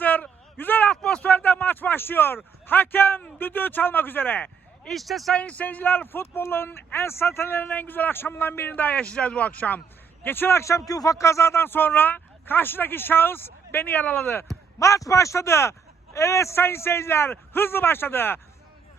hazır. Güzel atmosferde maç başlıyor. Hakem düdüğü çalmak üzere. İşte sayın seyirciler futbolun en satanların en güzel akşamından birini daha yaşayacağız bu akşam. Geçen akşamki ufak kazadan sonra karşıdaki şahıs beni yaraladı. Maç başladı. Evet sayın seyirciler hızlı başladı.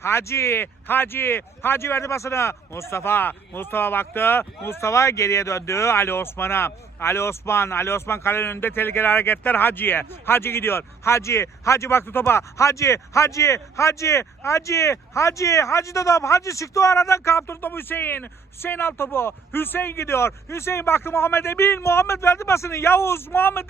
Hacı, Hacı, Hacı verdi basını. Mustafa, Mustafa baktı. Mustafa geriye döndü Ali Osman'a. Ali Osman, Ali Osman kalenin önünde tehlikeli hareketler Hacı'ya. Hacı gidiyor. Hacı, Hacı baktı topa. Hacı, Hacı, Hacı, Hacı, Hacı, Hacı da top. Hacı çıktı o aradan kaptırdı topu Hüseyin. Hüseyin al topu. Hüseyin gidiyor. Hüseyin baktı Muhammed Emin. Muhammed verdi basını. Yavuz, Muhammed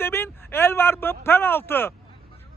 Emin. El var mı? Penaltı.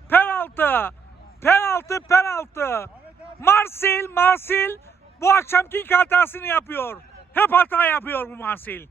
Penaltı. Penaltı, penaltı. Marsil, Marsil bu akşamki ilk hatasını yapıyor. Hep hata yapıyor bu Marsil.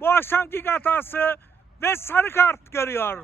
Bu akşamki ilk hatası ve sarı kart görüyor.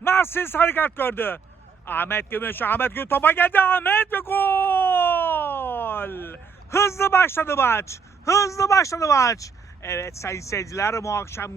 Marsil sarı kart gördü. Ahmet Gümüş, Ahmet Gümüş topa geldi. Ahmet ve gol. Hızlı başladı maç. Hızlı başladı maç. Evet sayın seyirciler bu akşam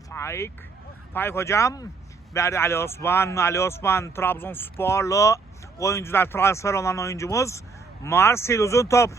Faik. Faik hocam verdi Ali Osman. Ali Osman Trabzonsporlu oyuncular transfer olan oyuncumuz. Marsil uzun top.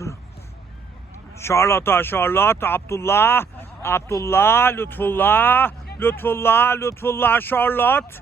Charlotte, Charlotte, Abdullah, Abdullah, Lütfullah, Lütfullah, Lütfullah, Charlotte,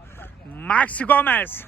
Maxi Gomez.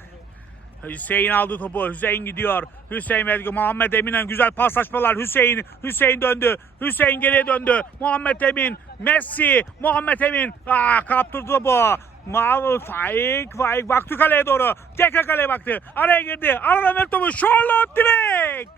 Hüseyin aldı topu. Hüseyin gidiyor. Hüseyin verdi. Muhammed Emin'den güzel paslaşmalar. Hüseyin. Hüseyin döndü. Hüseyin geriye döndü. Muhammed Emin. Messi. Muhammed Emin. Aa, kaptırdı topu. Mahmut Faik. Faik baktı kaleye doğru. Tekrar kaleye baktı. Araya girdi. Aradan verdi topu. Charlotte direkt.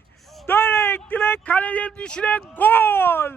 Direkt direkt kalenin dışına gol.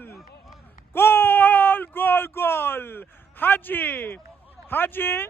Gol. Gol. Gol. Hacı. Hacı.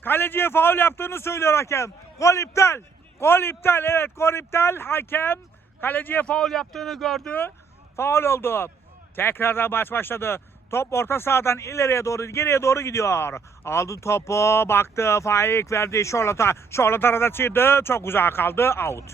Kaleciye faul yaptığını söylüyor hakem. Gol iptal. Gol iptal. Evet gol iptal. Hakem kaleciye faul yaptığını gördü. Faul oldu. Tekrardan maç başladı. Top orta sahadan ileriye doğru, geriye doğru gidiyor. Aldı topu, baktı, Faik verdi Şorlat'a. Şorlat arada çırdı, çok güzel kaldı, out.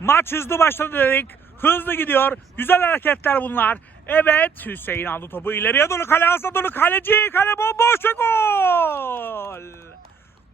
Maç hızlı başladı dedik. Hızlı gidiyor. Güzel hareketler bunlar. Evet Hüseyin aldı topu ileriye doğru kale ağzına doğru kaleci kale bomboş ve gol.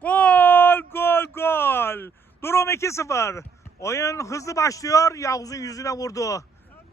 Gol gol gol. Durum 2-0. Oyun hızlı başlıyor. Yavuz'un yüzüne vurdu.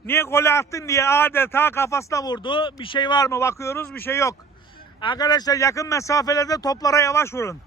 Niye golü attın diye adeta kafasına vurdu. Bir şey var mı bakıyoruz bir şey yok. Arkadaşlar yakın mesafelerde toplara yavaş vurun.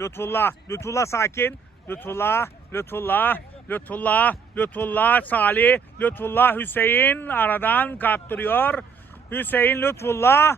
Lütfullah, Lütfullah sakin. Lütfullah, Lütfullah, Lütfullah, Lütfullah, Salih, Lütfullah, Hüseyin aradan kaptırıyor. Hüseyin, Lütfullah,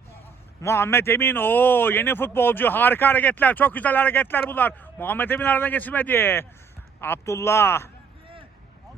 Muhammed Emin. o yeni futbolcu. Harika hareketler. Çok güzel hareketler bunlar. Muhammed Emin aradan geçirmedi. Abdullah.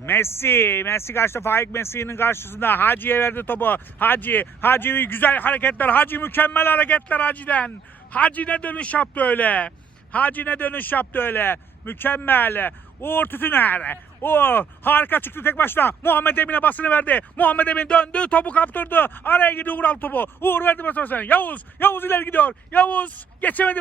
Messi. Messi karşıda Faik Messi'nin karşısında. Hacı'ya verdi topu. Hacı. Hacı güzel hareketler. Hacı mükemmel hareketler Hacı'den. Hacı ne dönüş yaptı öyle. Hacı ne dönüş yaptı öyle. Mükemmel. Uğur Tütüner. O harika çıktı tek başına. Muhammed Emin'e basını verdi. Muhammed Emin döndü. Topu kaptırdı. Araya girdi Uğur aldı topu. Uğur verdi basını. Yavuz. Yavuz ileri gidiyor. Yavuz geçemedi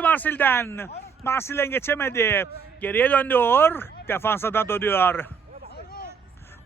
Marsil'den. Marsil'den geçemedi. Geriye döndü Uğur. Defansa da dönüyor.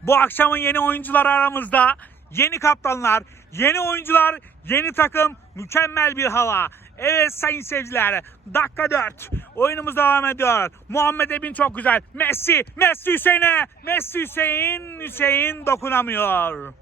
Bu akşamın yeni oyuncular aramızda. Yeni kaptanlar, yeni oyuncular, yeni takım, mükemmel bir hava. Evet sayın seyirciler, dakika 4. Oyunumuz devam ediyor. Muhammed Emin çok güzel. Messi, Messi Hüseyin'e. Messi Hüseyin, Hüseyin dokunamıyor.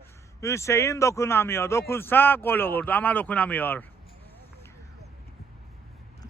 Hüseyin dokunamıyor. Dokunsa gol olurdu ama dokunamıyor.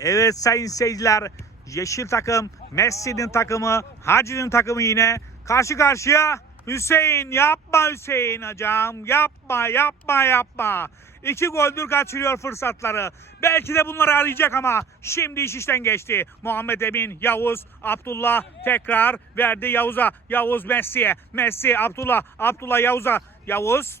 Evet sayın seyirciler, yeşil takım, Messi'nin takımı, Hacı'nın takımı yine karşı karşıya. Hüseyin yapma Hüseyin hocam. Yapma yapma yapma. İki goldür kaçırıyor fırsatları. Belki de bunları arayacak ama şimdi iş işten geçti. Muhammed Emin, Yavuz, Abdullah tekrar verdi Yavuz'a. Yavuz Messi'ye. Messi, Abdullah, Abdullah Yavuz'a. Yavuz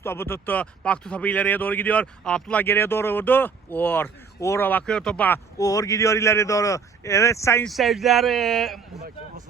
topu tuttu. Baktı topu ileriye doğru gidiyor. Abdullah geriye doğru vurdu. Uğur. Uğur'a bakıyor topa. Uğur gidiyor ileri doğru. Evet sayın seyirciler. e,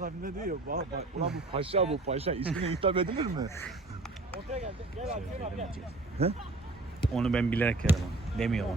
abi ne diyor? Bak bak ulan bu paşa bu paşa ismine hitap edilir mi? Onu ben bilerek yazdım. Demiyor onu.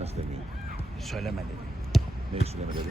Nasıl demiyor? Söyleme dedi. Neyi söyleme dedi?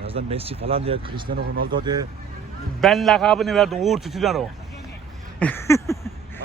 En azından Messi falan diye, Cristiano Ronaldo diye. Ben lakabını verdim. Uğur Tütüner o.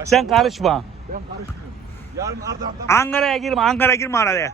Sen karışma. Ben karışmıyorum. Yarın Ardahan'da Ankara'ya girme. Ankara'ya girme araya.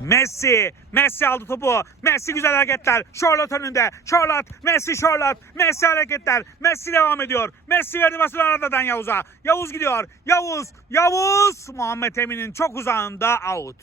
Messi. Messi aldı topu. Messi güzel hareketler. Charlotte önünde. Charlotte. Messi Charlotte. Messi hareketler. Messi devam ediyor. Messi verdi basını aradan Yavuz'a. Yavuz gidiyor. Yavuz. Yavuz. Muhammed Emin'in çok uzağında out.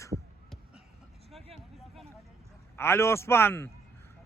Ali Osman.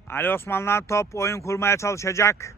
Ali Osman'la top oyun kurmaya çalışacak.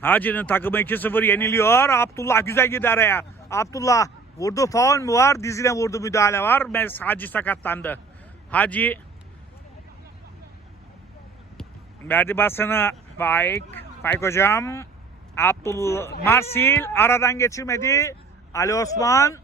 Hacı'nın takımı 2-0 yeniliyor. Abdullah güzel girdi araya. Abdullah vurdu faul mü var? Dizine vurdu müdahale var. Mes Hacı sakatlandı. Hacı verdi basını Faik. Faik hocam. Abdul Marsil aradan geçirmedi. Ali Osman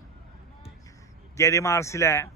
geri Marsil'e.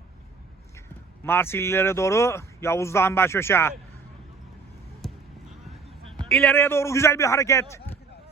Marsil ileri doğru Yavuz'dan baş başa. İleriye doğru güzel bir hareket.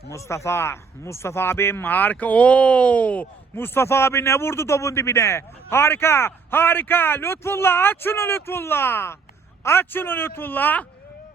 Mustafa, Mustafa abim harika. Oo! Mustafa abi ne vurdu topun dibine? Harika, harika. Lütfullah aç şunu Lütfullah. Aç şunu Lütfullah.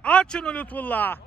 Aç şunu Lütfullah.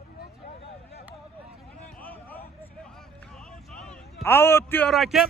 Out diyor hakem.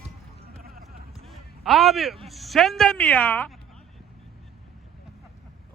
Abi sen de mi ya?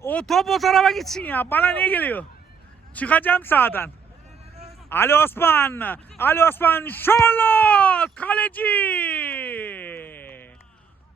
O top o tarafa gitsin ya. Bana niye geliyor? Çıkacağım sağdan. Ali Osman. Ali Osman. Charlotte. Kaleci.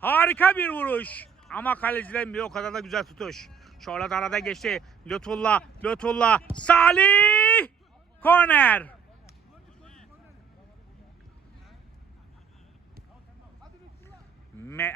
Harika bir vuruş. Ama kaleciden bir o kadar da güzel tutuş. Charlotte arada geçti. Lütfullah. Lütfullah. Salih. Korner.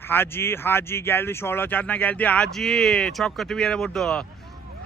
Hacı, Hacı geldi yanına geldi. Hacı çok kötü bir yere vurdu.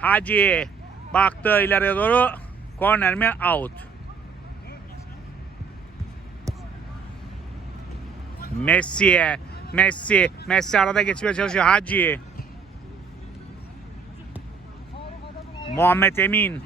Hacı baktı ileriye doğru. Korner mi? Out. Messi'ye. Messi. Messi arada geçmeye çalışıyor. Hacı. Muhammed Emin.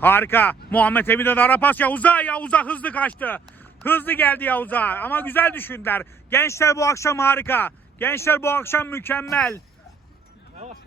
Harika. Muhammed Emin'den ara pas Yavuz'a. Yavuz'a hızlı kaçtı. Hızlı geldi Yavuz'a. Ama güzel düşündüler. Gençler bu akşam harika. Gençler bu akşam mükemmel.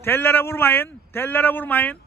Tellere vurmayın. Tellere vurmayın.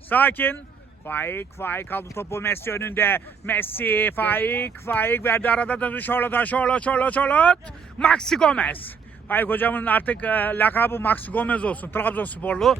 Sakin. Faik, Faik aldı topu Messi önünde. Messi, Faik, Faik verdi arada da Charlotte, Charlotte, Charlotte, Charlotte. Maxi Gomez. Faik hocamın artık e, lakabı Maxi Gomez olsun. Trabzonsporlu.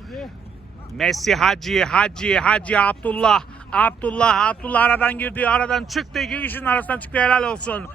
Messi, Hacı, Hacı, Hacı, Abdullah. Abdullah, Abdullah aradan girdi, aradan çıktı. İki kişinin arasından çıktı helal olsun.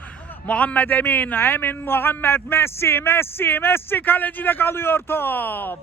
Muhammed Emin, Emin Muhammed, Messi, Messi, Messi kalecide kalıyor top.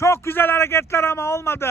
Çok güzel hareketler ama olmadı.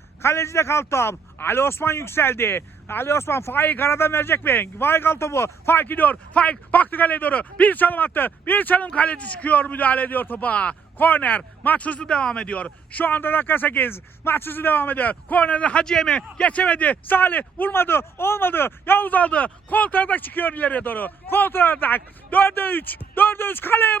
Kalecide kaldı top. Ali Osman yükseldi. Ali Osman Faik aradan verecek mi? Faik al topu. Faik gidiyor. Faik baktı kaleye doğru. Bir çalım attı. Bir çalım kaleci çıkıyor müdahale ediyor topa. Korner. Maç hızlı devam ediyor. Şu anda dakika 8. Maç hızlı devam ediyor. Kornerde Hacı'ye mi? Geçemedi. Salih vurmadı. Olmadı. Yavuz aldı. Kontratak çıkıyor ileriye doğru. Kontratak. 4'e 3. 4'e 3. Kaleye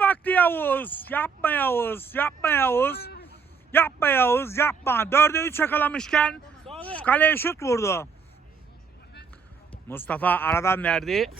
baktı Yavuz. Yapma Yavuz. Yapma Yavuz. Yapma Yavuz yapma. 4'e 3 yakalamışken kaleye şut vurdu. Mustafa aradan verdi.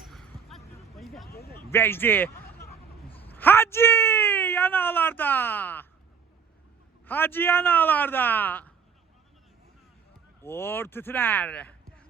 Vecdi. Hacı yanağlarda. Hacı yanağlarda. Uğur Tütüner.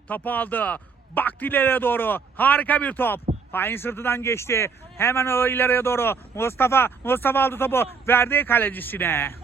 Top aldı. Baktı ileriye doğru. Harika bir top. Fahin sırtından geçti. Hemen o ileriye doğru. Mustafa. Mustafa aldı topu. Verdi kalecisine.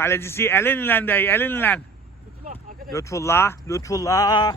Kalecisi elinle de elinle. Lütfullah. Lütfullah.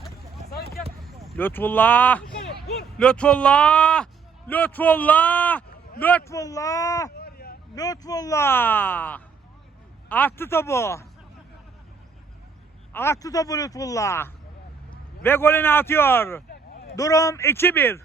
Lütfullah. Lütfullah. Lütfullah. Lütfullah. Lütfullah. Attı topu. Attı topu Lütfullah. Ve golünü atıyor. Durum 2-1.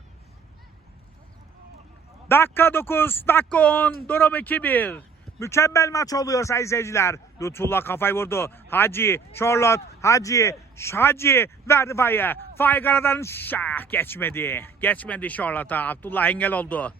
Dakika 9, dakika 10, durum 2-1. Mükemmel maç oluyor sayın seyirciler. Lütfullah kafayı vurdu. Hacı, Charlotte, Hacı, Hacı verdi Fay'a. Fay karadan şah geçmedi. Geçmedi Charlotte'a. Abdullah engel oldu.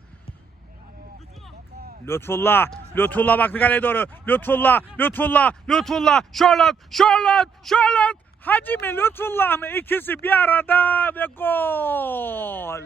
Lütfullah, Lütfullah baktı kaleye doğru. Lütfullah, Lütfullah, Lütfullah, Charlotte, Charlotte, Charlotte. Hacı mı, Lütfullah mı? İkisi bir arada ve gol.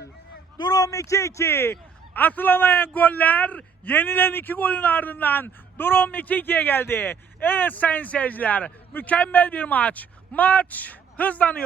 Durum 2-2. Atılamayan goller yenilen iki golün ardından durum 2-2'ye geldi. Evet sayın seyirciler mükemmel bir maç. Maç hızlanıyor.